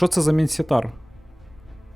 Що це за мінсітар?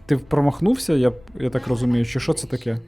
Ти промахнувся, я, я так розумію, чи що це таке?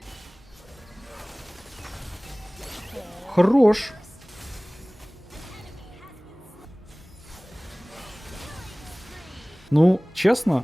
Хорош. Ну, чесно,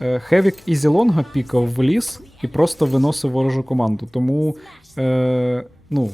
е, Хевік і Зілонга пікав в ліс і просто виносив ворожу команду. Тому, е, ну,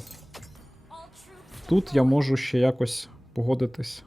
тут я можу ще якось погодитись.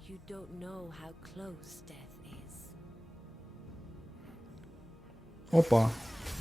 Опа.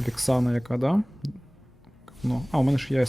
Віксана яка, да? Ну, а, у мене ж є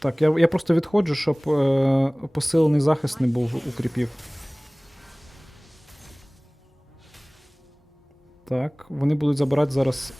Так, я, я просто відходжу, щоб е, посилений захист не був у кріпів. Так, вони будуть забирати зараз.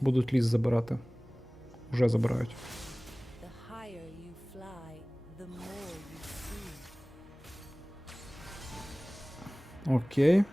Будуть ліс забирати. Уже забирають. Окей.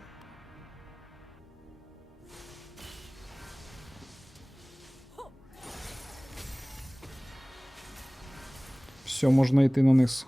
Все, можна йти на низ.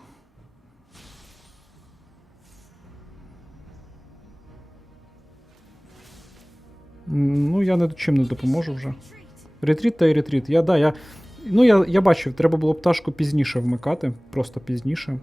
Ну, я нічим не допоможу вже. Ретріт та і ретріт. Я, да, я, ну, я, я бачив, треба було пташку пізніше вмикати, просто пізніше.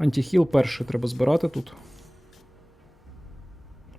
Антихіл перший треба збирати тут.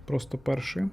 Просто перший.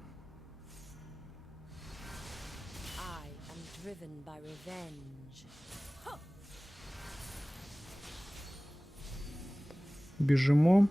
Біжимо.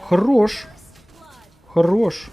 Хорош. Хорош.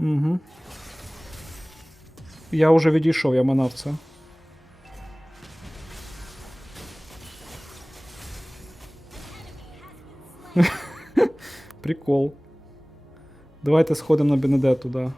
Угу. Я вже відійшов, я манав це. Прикол. Давайте сходимо на Бенедетту, да.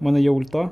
У мене є ульта.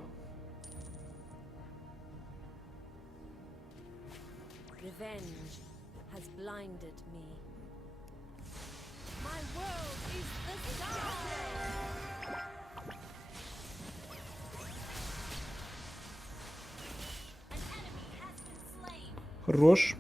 Хорош.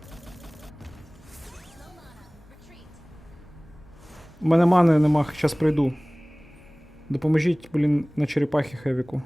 У мене мани нема, зараз прийду. Допоможіть, блін, на черепахі Хевіку.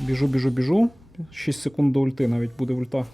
Біжу, біжу, біжу. 6 секунд до ульти, навіть буде ульта.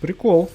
Прикол.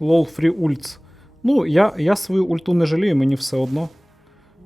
Лол фрі ультс. Ну, я, я свою ульту не жалію, мені все одно.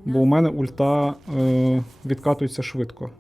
Бо у мене ульта е, відкатується швидко.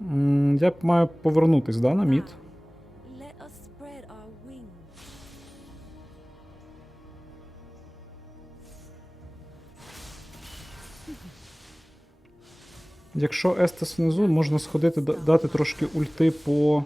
М, Я б маю повернутись, да, на мід? Якщо Естес внизу, можна сходити, дати трошки ульти по.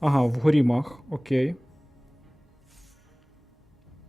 Ага, вгорі мах, окей.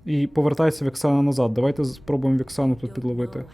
І повертається Віксана назад. Давайте спробуємо Віксану тут підловити.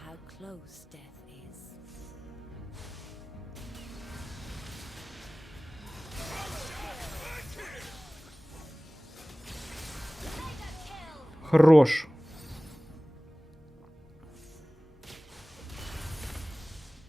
Хорош.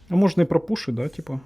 А можна і пропушити, да, типа.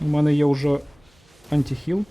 У мене є вже антихіл.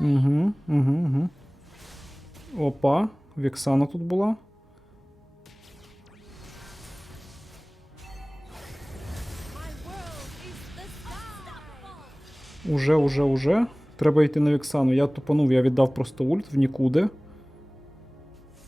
Угу, угу, угу. Опа, Віксана тут була. Уже, уже, уже. Треба йти на Віксану. Я тупанув, я віддав просто ульт в нікуди.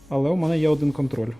Але у мене є один контроль.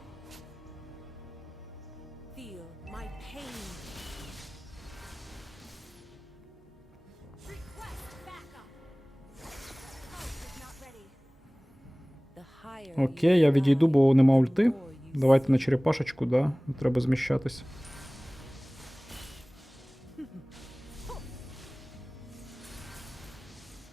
Окей, я відійду, бо нема ульти. Давайте на черепашечку, да. Треба зміщатись.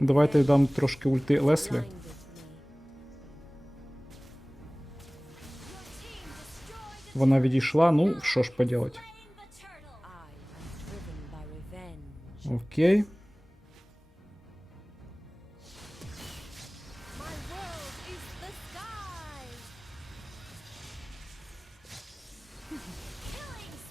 Давайте я дам трошки ульти Леслі. Вона відійшла, ну, що ж поділать. Окей.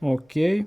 Окей.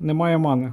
Немає мани.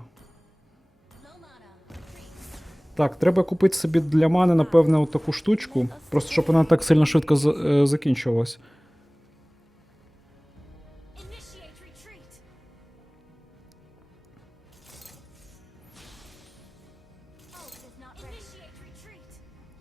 Так, треба купити собі для мани, напевне, отаку штучку. Просто щоб вона так сильно швидко е, закінчувалась.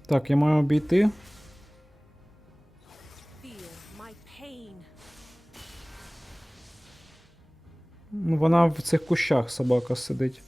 Так, я маю обійти. Вона в цих кущах собака сидить.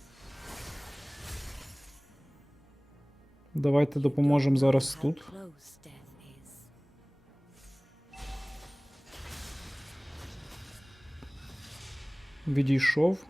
Давайте допоможемо зараз тут. Відійшов.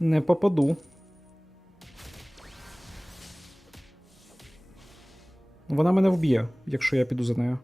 Не попаду. Вона мене вб'є, якщо я піду за нею.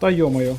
Та йомою.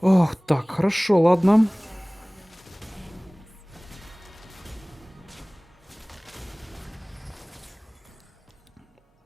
Ох, так, хорошо, ладно.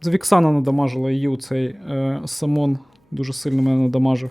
З Віксана надамажила її у цей е, Самон. Дуже сильно мене надамажив.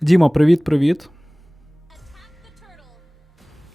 Діма, привіт,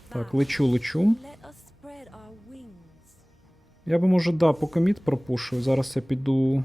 Так, лечу, лечу. Я би, може, да, по коміт пропушив. Зараз я піду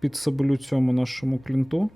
підсаблю цьому нашому клінту.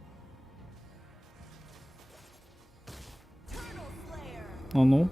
А ну.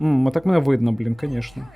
М, а так мене видно, блін, звісно.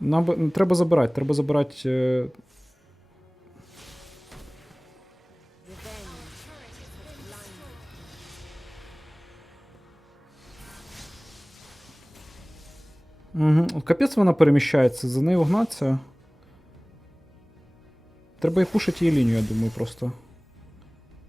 Нам би- треба забирати, треба забирати. Угу. Капець вона переміщається, за нею гнаться. Треба і пушити її лінію, я думаю, просто.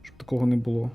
Щоб такого не було.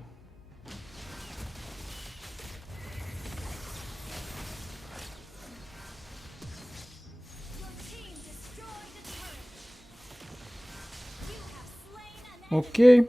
Окей.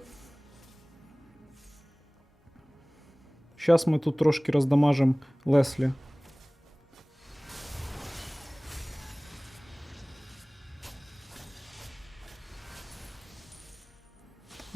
Зараз ми тут трошки роздамажимо Леслі.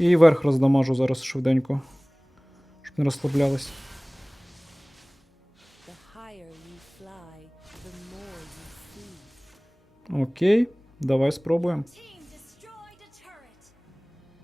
І верх роздамажу зараз швиденько. Щоб не розслаблялись. Окей, давай спробуємо.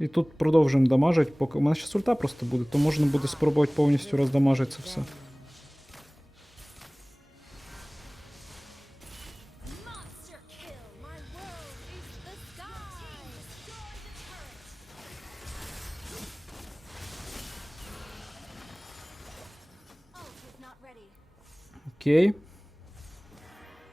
І тут продовжуємо дамажити, поки. У мене ще ульта просто буде, то можна буде спробувати повністю роздамажити це все. Окей.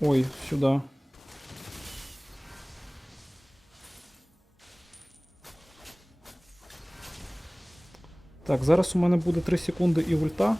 Ой, сюди. Так, зараз у мене буде 3 секунди і ульта.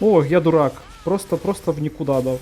О, я дурак. Просто, просто в нікуди дав.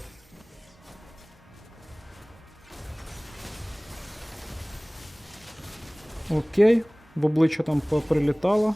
Окей, В обличчя там прилітало.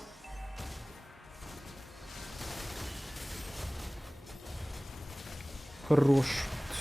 Хорош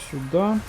сюда.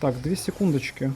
Так, две секундочки.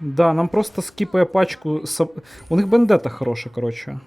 Да, нам просто скипая пачку. У них бендета хороша, короче.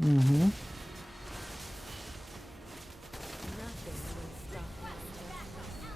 Угу.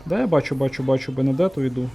Да, я бачу, бачу, бачу Бенедету йду.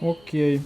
Окей.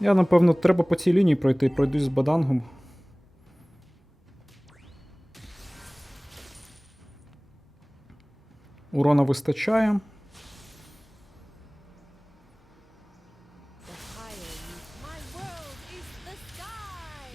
Я, напевно, треба по цій лінії пройти. Пройдусь з бадангом. The sky.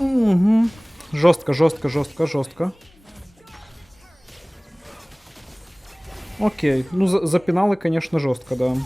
Угу. Жорстко, жорстко, жорстко, жорстко. Окей. Ну, за- запінали, конечно, жорстко, да.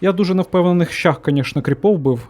Я дуже на впевнених щах, конечно, кріпов бив.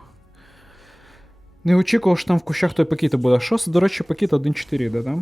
Не очікував, що там в кущах той пакіт буде. Що, до речі, пакіт 1.4 йде, да?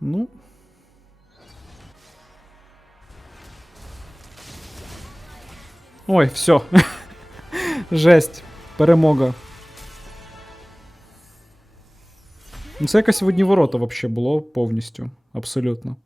Ну. Ой, все. Жесть. Перемога. Ну, це якось в одні ворота вообще було повністю. Абсолютно.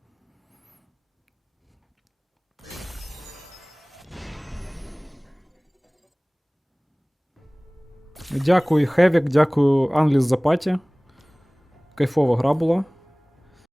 Дякую, Хевік, дякую Англіс за паті. Кайфова гра була.